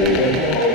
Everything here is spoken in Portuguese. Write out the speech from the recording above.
Música